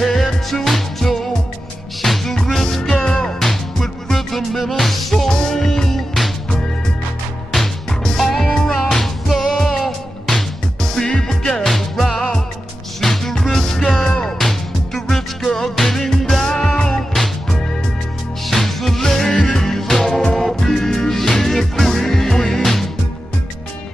Head to toe. She's a rich girl with rhythm in her soul.